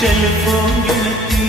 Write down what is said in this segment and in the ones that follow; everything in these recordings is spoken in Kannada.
ಟೆಲಿಫೋನ್ ಗೆಳತಿ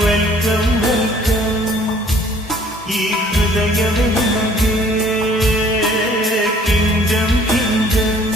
ವೆಲ್ಕಮ್ ವೆಲ್ಕಮ್ ಈ ಹೃದಯವೇ ನಿನಗೆ ಕಿಂಗಡಮ್ ಕಿಂಗಡಮ್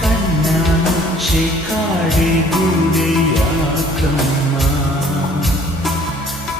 ಕಣ್ಣ ಮುಚ್ಚೆ ಕಾಡೆ ಗೂಡೆ ಯಾಕಮ್ಮ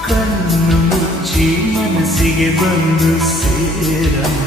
ಕಣ್ಣು ಮುಚ್ಚಿ ಮನಸ್ಸಿಗೆ ಬಂದು ಸೇರಮ್ಮ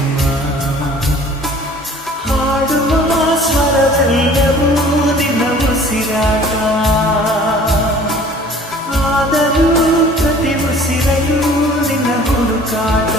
time.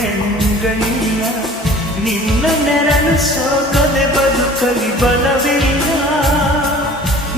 ಹೆಣ್ಗಳಿಲ್ಲ ನಿನ್ನ ನೆರಳು ಸೋಕದೆ ಬದುಕಲಿ ಬಲವಿಲ್ಲ.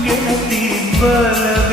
ಗೆಳತಿ ಬಲವಿಲ್ಲ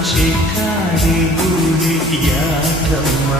ಮುಚ್ಚೆ ಕಾಡೆ ಗೂಡೆ ಯಾಕಮ್ಮ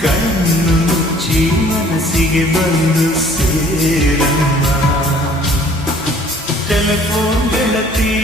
ಕಣ್ಣು ಮುಚ್ಚಿ ಮನಸ್ಸಿಗೆ ಬಂದು ಸೇರಮ್ಮ ಟೆಲಿಫೋನ್ ಗೆಳತಿ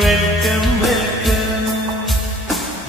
ವೆಲ್ಕಮ್ ವೆಲ್ಕಮ್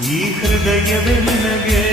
ಈ ಹೃದಯವೇ ನಿನಗೆ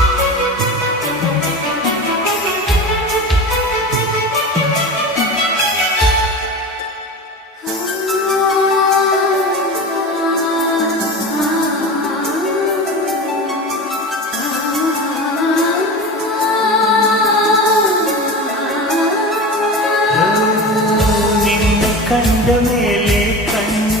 ಮೇಲೆ ಕಣ್ಣು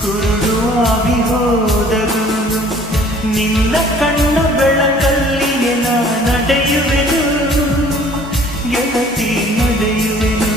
ಕುರುಡು ಆಗಿ ನಿನ್ನ ಕಣ್ಣ ಬೆಳಕಲ್ಲಿ ನಾ ನಡೆಯುವೆನು ಗೆಳತಿ ನಡೆಯುವೆನು.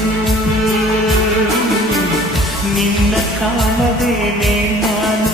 ನಿನ್ನ ಕಾಣದೇನೆ ನಾನು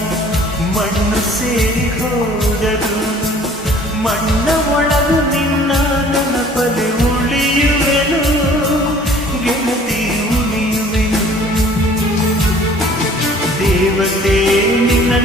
ಮಣ್ಣು ಸೇರಿ ಹೋದದು. ಮಣ್ಣ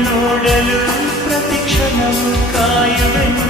കണ്ണോടലു പ്രതിക്ഷണം കായുവനു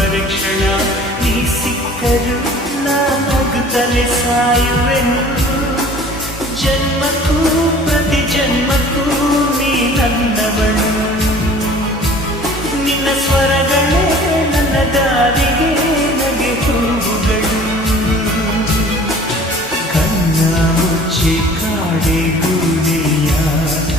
അരക്ഷണ നീ സിക്കരു നാമകു തലെ സായുവനു ജന്മക്കൂ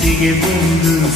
Sigebundun